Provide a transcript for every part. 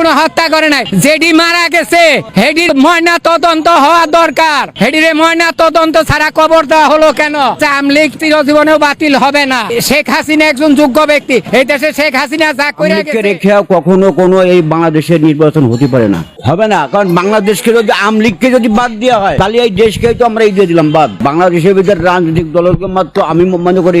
কোনো হত্যা করে নাই। যেডি মারা গেছে হেডির ময়না তদন্ত হওয়া দরকার। হেডির ময়না তদন্ত ছাড়া কবর দেওয়া হলো কেন? আমলিগ চিরজীবনেও বাতিল হবে না। শেখ হাসিনা একজন যোগ্য ব্যক্তি। এই দেশে শেখ হাসিনা যা করে গেছে রেখে কখনো কোনো এই বাংলাদেশের নির্বাচন হতে পারে না। হবে না কারণ বাংলাদেশকে যদি আমলিগকে যদি বাদ দেওয়া হয় তাহলে এই দেশকে তো আমরা এই দিয়ে দিলাম বাদ। বাংলাদেশের ভিতরে রাজনৈতিক দলকে মাত্র আমি মনে করি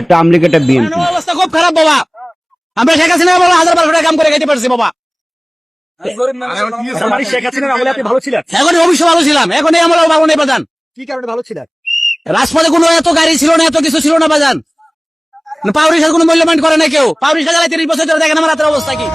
একটা আমলিগ একটা বিএনপি। অবস্থা খুব খারাপ বাবা। আমরা শেখ হাসিনা বলো হাজার বারোশো টাকা কাম করে খেতে পারছি বাবা। শেখ হাসিনার আমলে আপনি ভালো ছিলেন। এখন অবশ্য ভালো ছিলাম। এখনই এই আমরা ভালো নেই বাজান কি কারণে ভালো ছিলেন? রাজপথে কোনো এত গাড়ি ছিল না এত কিছু ছিল না বাজান। পাউরিশার কোনো মূল্যমান করে না কেউ। পাউরিশা জ্বালায় তিরিশ বছর ধরে দেখেন আমার রাতের অবস্থা কি।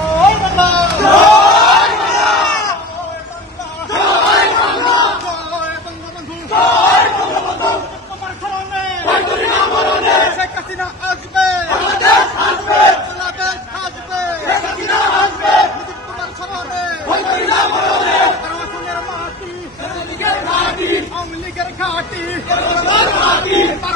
ঘাটি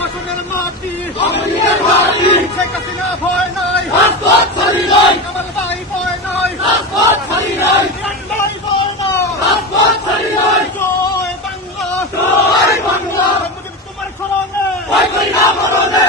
রসুলের মাটি। শেখ হাসিনা ভয় নাই। আমার ভাই ভয় নাই। ভয় নাই জয় বাংলা জয় বাংলা মুজিব কুমার সরণে বৈতরিনা মরণে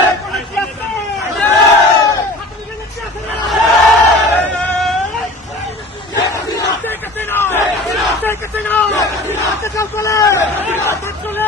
চলে